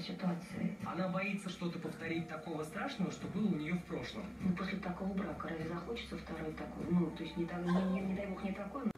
ситуации. Она боится что-то повторить такого страшного, что было у нее в прошлом. Ну, после такого брака разве захочется второй такой? Ну, то есть, не, так, не, не, не дай бог, не такой,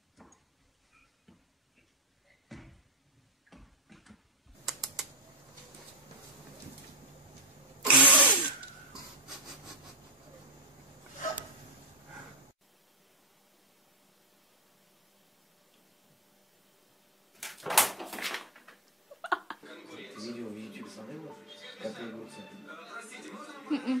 но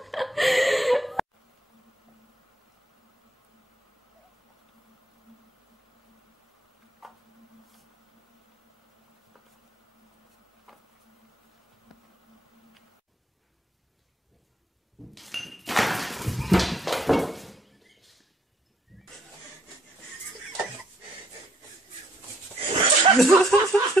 ハハハハ!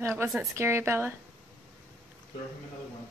'That wasn't scary, Bella. Throw him another one,